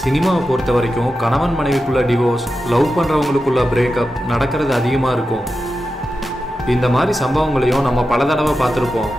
சினிமாவை பொறுத்த வரைக்கும் கணவன் மனைவிக்குள்ள டிவோர்ஸ் லவ் பண்ணுறவங்களுக்குள்ள பிரேக்கப் நடக்கிறது அதிகமாக இருக்கும். இந்த மாதிரி சம்பவங்களையும் நம்ம பல தடவை பார்த்துருப்போம்.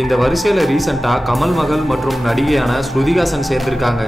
இந்த வரிசையில் ரீசண்டாக கமல் மகள் மற்றும் நடிகையான ஸ்ருதிகாசன் சேர்ந்திருக்காங்க.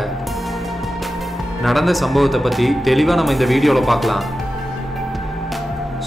நடந்த சம்பவத்தை பற்றி தெளிவாக நம்ம இந்த வீடியோவில் பார்க்கலாம்.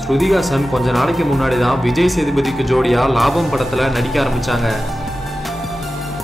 ஸ்ருதிகாசன் கொஞ்ச நாளைக்கு முன்னாடி தான் விஜய் சேதுபதிக்கு ஜோடியாக லாபம் படத்தில் நடிக்க ஆரம்பித்தாங்க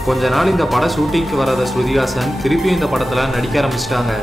கொஞ்ச நாள் இந்த பட ஷூட்டிங்க்கு வராத ஸ்ருதிஹாசன் திருப்பியும் இந்த படத்தில் நடிக்க ஆரம்பிச்சிட்டாங்க.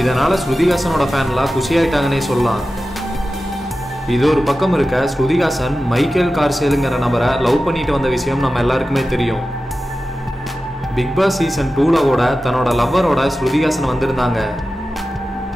இதனால் ஸ்ருதிஹாசனோட ஃபேன்லாம் குஷியாயிட்டாங்கன்னே சொல்லலாம். இது ஒரு பக்கம் இருக்க ஸ்ருதிஹாசன் மைக்கேல் கார்சேலுங்கிற நபரை லவ் பண்ணிட்டு வந்த விஷயம் நம்ம எல்லாருக்குமே தெரியும். பிக் பாஸ் சீசன் டூலவோட தன்னோட லவ்வரோட ஸ்ருதிஹாசன் வந்திருந்தாங்க.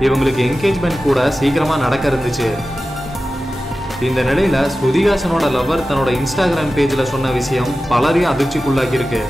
இவங்களுக்கு என்கேஜ்மெண்ட் கூட சீக்கிரமாக நடக்க இருந்துச்சு. இந்த நிலையில ஸ்ருதிகாசனோட லவர் தன்னோட இன்ஸ்டாகிராம் பேஜில் சொன்ன விஷயம் பலரையும் அதிர்ச்சிக்குள்ளாக்கியிருக்கு.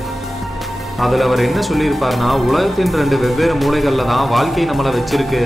அதில் அவர் என்ன சொல்லியிருப்பார்னா உலகத்தின் ரெண்டு வெவ்வேறு மூலைகளில் தான் வாழ்க்கை நம்மளை வச்சிருக்கு.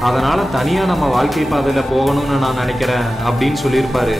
அதனால் தனியாக நம்ம வாழ்க்கை பாதையில் போகணும்னு நான் நினைக்கிறேன் அப்படின்னு சொல்லியிருப்பாரு.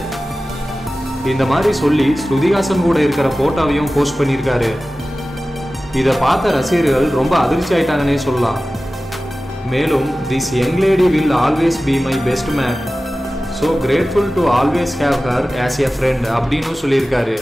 இந்த மாதிரி சொல்லி ஸ்ருதிகாசன் கூட இருக்கிற போட்டோவையும் போஸ்ட் பண்ணியிருக்காரு. இதை பார்த்த ரசிகர்கள் ரொம்ப அதிர்ச்சி ஆயிட்டாங்கன்னே சொல்லலாம். மேலும் this young lady will always be my best mate so grateful to always have her as a friend அப்படின்னு சொல்லியிருக்காரு.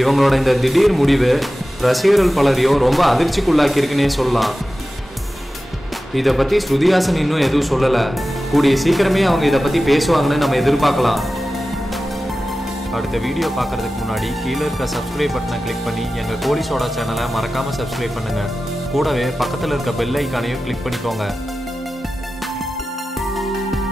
இவங்களோட இந்த திடீர் முடிவு ரசிகர்கள் பலரையும் ரொம்ப அதிர்ச்சிக்குள்ளாக்கியிருக்குன்னே சொல்லலாம். இதை பற்றி ஸ்ருதிஹாசன் இன்னும் எதுவும் சொல்லலை. கூடிய சீக்கிரமே அவங்க இதை பற்றி பேசுவாங்கன்னு நம்ம எதிர்பார்க்கலாம். அடுத்த வீடியோ பார்க்கறதுக்கு முன்னாடி கீழே இருக்க சப்ஸ்கிரைப் பட்டனை கிளிக் பண்ணி எங்கள் கோடி சோடா சேனலை மறக்காமல் சப்ஸ்கிரைப் பண்ணுங்கள் கூடவே பக்கத்தில் இருக்க பெல் ஐக்கானையும் கிளிக் பண்ணிக்கோங்க.